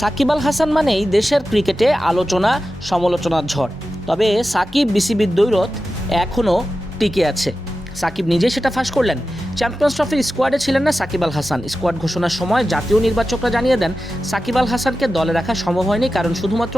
সাকিব আল হাসান মানেই দেশের ক্রিকেটে আলোচনা, সমালোচনার ঝড়। তবে সাকিব বিসিবির দৈরত এখনও টিকে আছে। সাকিব নিজেই সেটা ফাঁস করলেন। চ্যাম্পিয়ন্স ট্রফির স্কোয়াডে ছিলেন না সাকিব আল হাসান। স্কোয়াড ঘোষণার সময় জাতীয় নির্বাচকরা জানিয়ে দেন, সাকিব আল হাসানকে দলে রাখা সম্ভব হয়নি কারণ শুধুমাত্র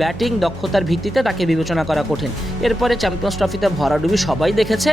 ব্যাটিং দক্ষতার ভিত্তিতে তাকে বিবেচনা করা কঠিন। এরপরে চ্যাম্পিয়ন্স ট্রফিতে ভরাডুবি সবাই দেখেছে,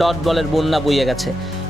ডট বলের বন্যা বইয়ে গেছে।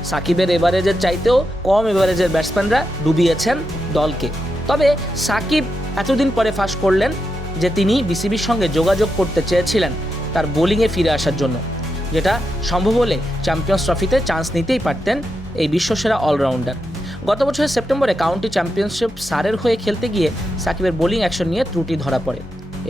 সাকিবের এভারেজের চাইতেও কম এভারেজের ব্যাটসম্যানরা ডুবিয়েছেন দলকে। তবে সাকিব এতদিন পরে ফাঁস করলেন যে তিনি বিসিবির সঙ্গে যোগাযোগ করতে চেয়েছিলেন তার বোলিংয়ে ফিরে আসার জন্য, যেটা সম্ভব হলে চ্যাম্পিয়ন্স ট্রফিতে চান্স নিতেই পারতেন এই বিশ্বসেরা অলরাউন্ডার। গত বছরের সেপ্টেম্বরে কাউন্টি চ্যাম্পিয়নশিপ সারের হয়ে খেলতে গিয়ে সাকিবের বোলিং অ্যাকশন নিয়ে ত্রুটি ধরা পড়ে।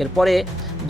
এরপরে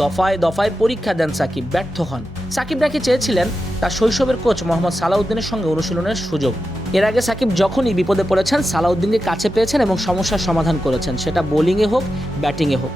দফায় দফায় পরীক্ষা দেন সাকিব, ব্যর্থ হন। সাকিব নাকি চেয়েছিলেন তার শৈশবের কোচ মোহাম্মদ সালাউদ্দিনের সঙ্গে অনুশীলনের সুযোগ। এর আগে সাকিব যখনই বিপদে পড়েছেন, সালাউদ্দিনকে কাছে পেয়েছেন এবং সমস্যার সমাধান করেছেন। সেটা বোলিংয়ে হোক, ব্যাটিংয়ে হোক।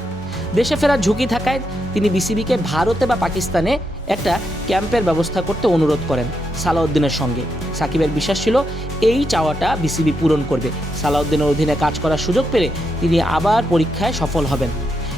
দেশে ফেরার ঝুঁকি থাকায় তিনি বিসিবিকে ভারতে বা পাকিস্তানে একটা ক্যাম্পের ব্যবস্থা করতে অনুরোধ করেন সালাউদ্দিনের সঙ্গে। সাকিবের বিশ্বাস ছিল, এই চাওয়াটা বিসিবি পূরণ করবে। সালাউদ্দিনের অধীনে কাজ করার সুযোগ পেলে তিনি আবার পরীক্ষায় সফল হবেন।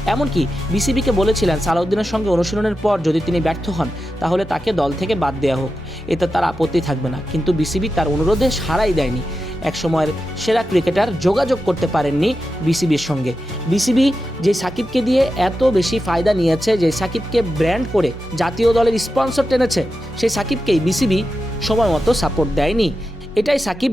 এমনকি বিসিবিকে বলেছিলেন সালাউদ্দিনের সঙ্গে অনুশীলনের পর যদি তিনি ব্যর্থ হন, তাহলে তাকে দল থেকে বাদ দেওয়া হোক। এতে তার আপত্তি থাকবে না। কিন্তু বিসিবি তার অনুরোধে সাড়াই দেয়নি। একসময়ের সেরা ক্রিকেটার যোগাযোগ করতে পারেননি বিসিবির সঙ্গে। বিসিবি যে সাকিবকে দিয়ে এত বেশি ফায়দা নিয়েছে, যে সাকিবকে ব্র্যান্ড করে জাতীয় দলের স্পন্সর টেনেছে, সেই সাকিবকেই বিসিবি সময় মতো সাপোর্ট দেয়নি। এটাই সাকিব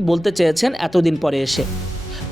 বলতে চেয়েছেন এতদিন পরে এসে।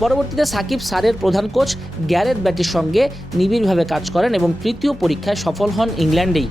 পরবর্তীতে সাকিব সারের প্রধান কোচ গ্যারেথ ব্যাটির সঙ্গে নিবিড়ভাবে কাজ করেন এবং তৃতীয় পরীক্ষায় সফল হন ইংল্যান্ডেই।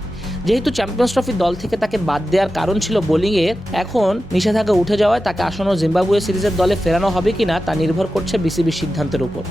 যেহেতু চ্যাম্পিয়ন্স ট্রফি দল থেকে তাকে বাদ দেওয়ার কারণ ছিল বোলিংয়ে, এখন নিষেধাজ্ঞা উঠে যাওয়ায় তাকে আসন্ন জিম্বাবুয়ে সিরিজের দলে ফেরানো হবে কিনা তা নির্ভর করছে বিসিবির সিদ্ধান্তের উপর।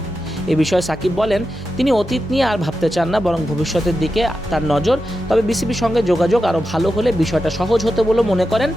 এ বিষয়ে সাকিব বলেন, তিনি অতীত নিয়ে আর ভাবতে চান না, বরং ভবিষ্যতের দিকে তার নজর। তবে বিসিবির সঙ্গে যোগাযোগ আরও ভালো হলে বিষয়টা সহজ হতে বলে মনে করেন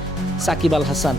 সাকিব আল হাসান।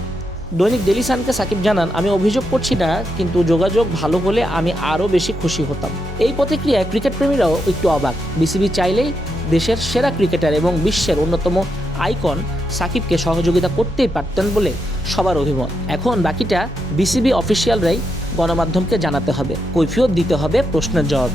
দৈনিক ডেলি সানকে সাকিব জানান, আমি অভিযোগ করছি না, কিন্তু যোগাযোগ ভালো হলে আমি আরও বেশি খুশি হতাম। এই প্রতিক্রিয়ায় ক্রিকেট প্রেমীরাও একটু অবাক। বিসিবি চাইলেই দেশের সেরা ক্রিকেটার এবং বিশ্বের অন্যতম আইকন সাকিবকে সহযোগিতা করতেই পারতেন বলে সবার অভিমত। এখন বাকিটা বিসিবি অফিসিয়ালরাই গণমাধ্যমকে জানাতে হবে। কৈফিয়ত দিতে হবে প্রশ্নের জবাবে।